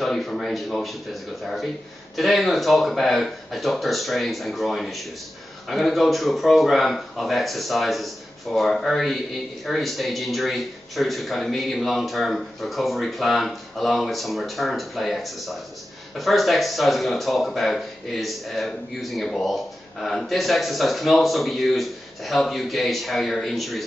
Tully from Range of Motion Physical Therapy. Today I'm going to talk about adductor strains and groin issues. I'm going to go through a program of exercises for early, early stage injury through to kind of medium long term recovery plan along with some return to play exercises. The first exercise I'm going to talk about is uh, using a ball. And this exercise can also be used to help you gauge how your injury is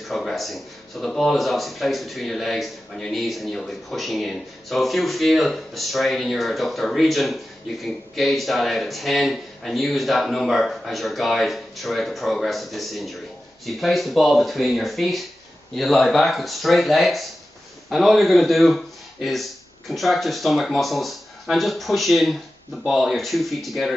progressing. So the ball is obviously placed between your legs and your knees and you'll be pushing in. So if you feel a strain in your adductor region, you can gauge that out of 10 and use that number as your guide throughout the progress of this injury. So you place the ball between your feet, you lie back with straight legs, and all you're going to do is contract your stomach muscles and just push in the ball, your two feet together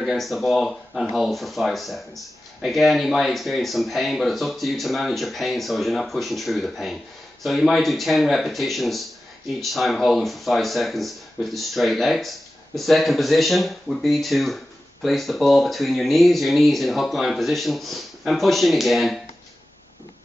against the ball and hold for five seconds. Again, you might experience some pain, but it's up to you to manage your pain so you're not pushing through the pain. So you might do 10 repetitions each time holding for five seconds with the straight legs. The second position would be to place the ball between your knees, your knees in hook lying position, and push in again.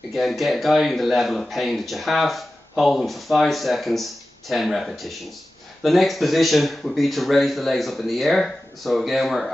Again, get, guiding the level of pain that you have, holding for five seconds, 10 repetitions. The next position would be to raise the legs up in the air. So again, we're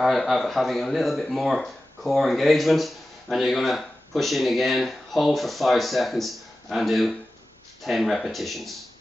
having a little bit more core engagement and you're going to push in again, hold for 5 seconds and do 10 repetitions.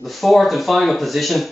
The fourth and final position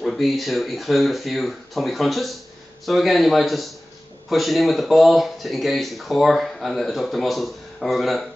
would be to include a few tummy crunches. So again, you might just push it in with the ball to engage the core and the adductor muscles and we're going to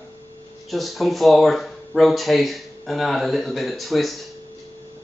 just come forward, rotate and add a little bit of twist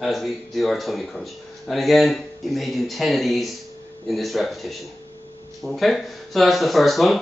as we do our tummy crunch. And again, you may do 10 of these in this repetition. Okay, so that's the first one.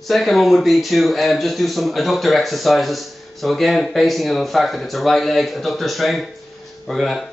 Second one would be to um, just do some adductor exercises. So again, basing it on the fact that it's a right leg adductor strain, we're gonna,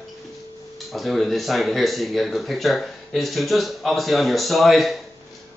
I'll do it at this angle here so you can get a good picture, is to just, obviously on your side,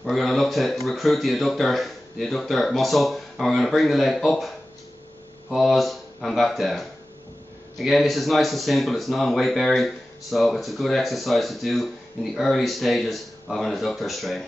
we're gonna look to recruit the adductor, the adductor muscle, and we're gonna bring the leg up, pause, and back down. Again, this is nice and simple, it's non-weight bearing, so it's a good exercise to do in the early stages of an adductor strain.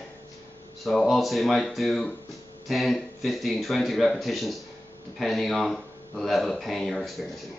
So also you might do 10, 15, 20 repetitions depending on the level of pain you're experiencing.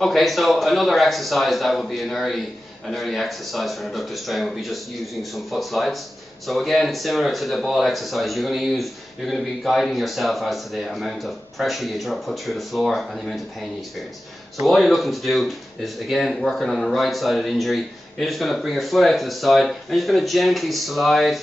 Okay, so another exercise that would be an early, an early exercise for an adductor strain would be just using some foot slides. So again, similar to the ball exercise. You're going to use, you're going to be guiding yourself as to the amount of pressure you put through the floor and the amount of pain you experience. So all you're looking to do is, again, working on the right side of the injury. You're just going to bring your foot out to the side and you're just going to gently slide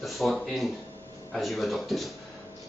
the foot in as you adduct it.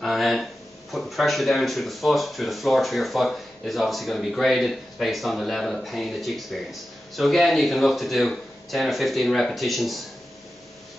And then putting pressure down through the foot, through the floor, through your foot is obviously going to be graded based on the level of pain that you experience. So again, you can look to do 10 or 15 repetitions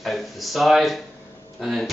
out the side and then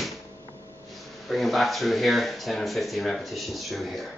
bring them back through here 10 or 15 repetitions through here.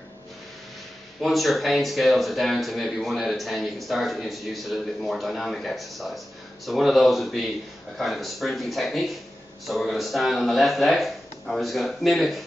Once your pain scales are down to maybe 1 out of 10 you can start to introduce a little bit more dynamic exercise. So one of those would be a kind of a sprinting technique. So we're going to stand on the left leg and we're just going to mimic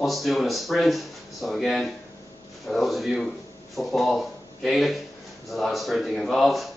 us doing a sprint. So again for those of you football Gaelic there's a lot of sprinting involved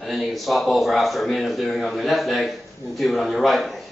and then you can swap over after a minute of doing it on your left leg you do it on your right leg.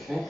Okay.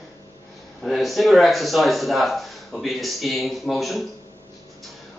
And then a similar exercise to that will be the skiing motion.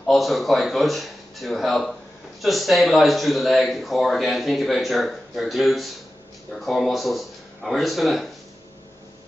Also quite good to help just stabilize through the leg, the core again. Think about your, your glutes, your core muscles. And we're just going to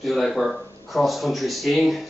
do like we're cross-country skiing.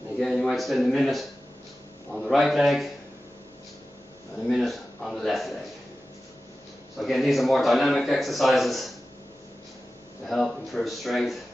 And again, you might spend a minute on the right leg and a minute on the left leg. So again, these are more dynamic exercises to help improve strength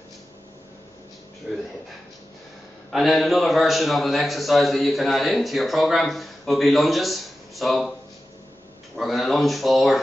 through the hip. And then another version of an exercise that you can add into your program would be lunges. So we're going to lunge forward,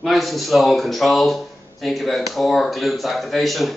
nice and slow and controlled. Think about core, glutes activation.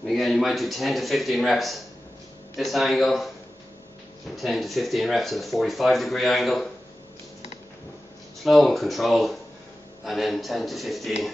And again, you might do 10 to 15 reps this angle, 10 to 15 reps at a 45 degree angle slow and controlled, and then 10 to 15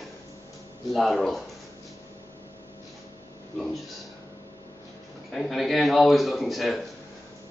lateral lunges. Okay, and again, always looking to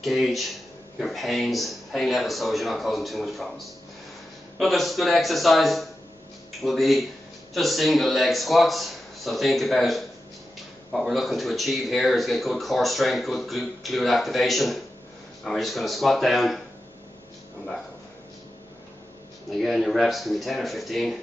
gauge your pains, pain level so you're not causing too much problems. Another good exercise will be just single leg squats. So think about what we're looking to achieve here is get good core strength, good glute activation. And we're just going to squat down and back up. Again, your reps can be 10 or 15,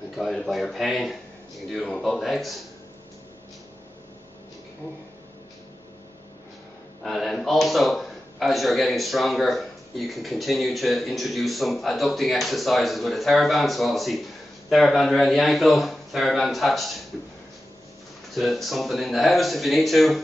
and guided by your pain. You can do them on both legs. Okay. And then also, as you're getting stronger, you can continue to introduce some adducting exercises with a TheraBand. So obviously, TheraBand around the ankle, TheraBand attached to something in the house if you need to.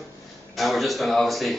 And we're just going to obviously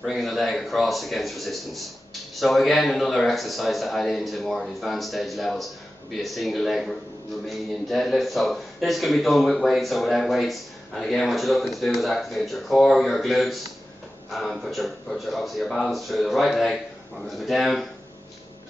bring the leg across against resistance. So again, another exercise to add into more advanced stage levels would be a single leg Romanian deadlift. So this can be done with weights or without weights. And again, what you're looking to do is activate your core, your glutes, and put your, put your obviously your balance through the right leg. We're going to go down,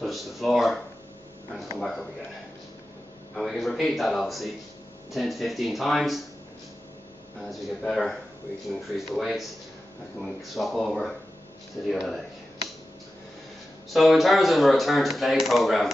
touch the floor, and come back up again. And we can repeat that obviously 10 to 15 times. And as we get better, we can increase the weights and we can swap over to the other leg. So in terms of a return to play program,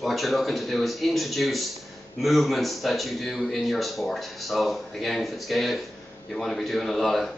what you're looking to do is introduce movements that you do in your sport. So again, if it's Gaelic, you want to be doing a lot of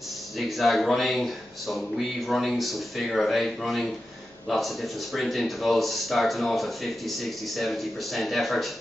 zigzag running, some weave running, some figure of eight running, lots of different sprint intervals, starting off at 50, 60, 70% effort.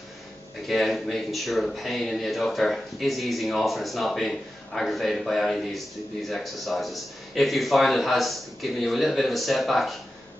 Again, making sure the pain in the adductor is easing off and it's not being aggravated by any of these, these exercises. If you find it has given you a little bit of a setback,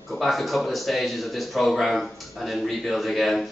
go back a couple of stages of this program and then rebuild again,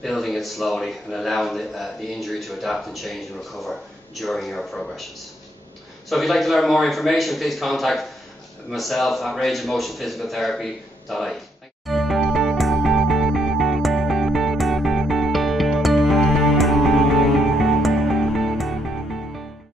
building it slowly and allowing the, uh, the injury to adapt and change and recover during your progressions. So if you'd like to learn more information, please contact myself at rangeofmotionphysicaltherapy.ie.